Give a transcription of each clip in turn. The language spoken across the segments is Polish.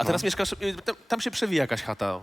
A teraz mieszkasz, y, tam, tam się przewija jakaś chata, y,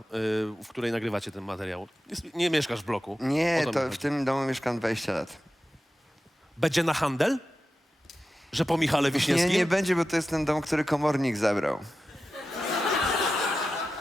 w której nagrywacie ten materiał. Jest, nie mieszkasz w bloku. Nie, O mi to chodzi. w tym domu mieszkam 20 lat. Będzie na handel? Że po Michale Nie, Wiśniewskim? nie będzie, bo to jest ten dom, który komornik zabrał.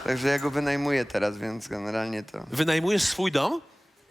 Także ja go wynajmuję teraz, więc generalnie to... Wynajmujesz swój dom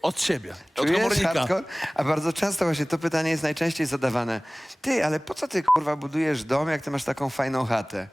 od siebie, od Czujesz komornika. hardcore? A bardzo często właśnie to pytanie jest najczęściej zadawane. Ty, ale po co ty kurwa budujesz dom, jak ty masz taką fajną chatę?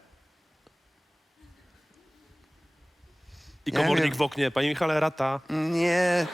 I Ja komornik wiem. w oknie. Panie Michale, rata. Nie,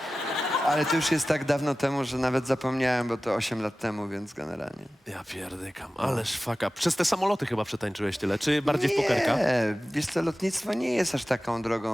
ale to już jest tak dawno temu, że nawet zapomniałem, bo to 8 lat temu, więc generalnie. Ja pierdykam, ależ faka. Przez te samoloty chyba przetańczyłeś tyle, czy bardziej w nie, pokerka? wiesz co, lotnictwo nie jest aż taką drogą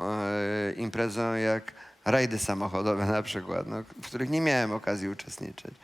e, imprezą jak rajdy samochodowe na przykład, no, w których nie miałem okazji uczestniczyć.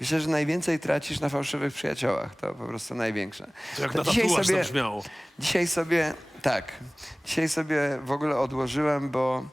Myślę, że najwięcej tracisz na fałszywych przyjaciołach, to po prostu największe. To jak To na tatuaż zabrzmiało. Dzisiaj sobie, tak, dzisiaj sobie w ogóle odłożyłem, bo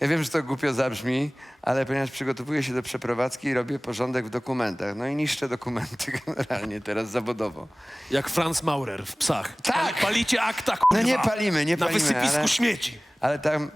ja wiem, że to głupio zabrzmi, ale ponieważ przygotowuję się do przeprowadzki i robię porządek w dokumentach, no i niszczę dokumenty generalnie teraz zawodowo. Jak Franz Maurer w Psach. Tak. Pali, palicie akta, No kurwa. nie palimy, nie Na palimy, wysypisku ale- śmieci. Ale tam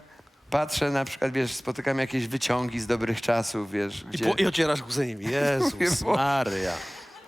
patrzę na przykład, wiesz, spotykam jakieś wyciągi z dobrych czasów, wiesz, I, gdzie... po, I ocierasz łzy nimi. Jezus bo- Maria.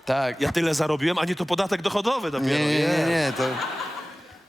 Tak. Ja tyle zarobiłem, a nie to podatek dochodowy dopiero. Nie, nie, nie, nie, to,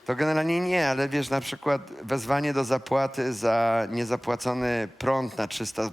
to generalnie nie, ale wiesz, na przykład wezwanie do zapłaty za niezapłacony prąd na 300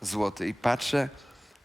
zł i patrzę,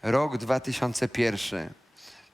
rok 2001,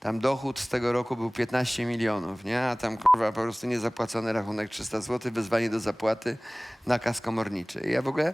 tam dochód z tego roku był 15 milionów, nie? A tam kurwa po prostu niezapłacony rachunek 300 zł, wezwanie do zapłaty, nakaz komorniczy. I ja w ogóle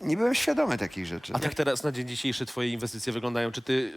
nie byłem świadomy takich rzeczy. A tak teraz na dzień dzisiejszy twoje inwestycje wyglądają? Czy ty,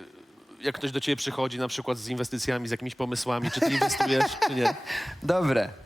jak ktoś do ciebie przychodzi na przykład z inwestycjami, z jakimiś pomysłami, czy ty inwestujesz, czy nie? Dobre.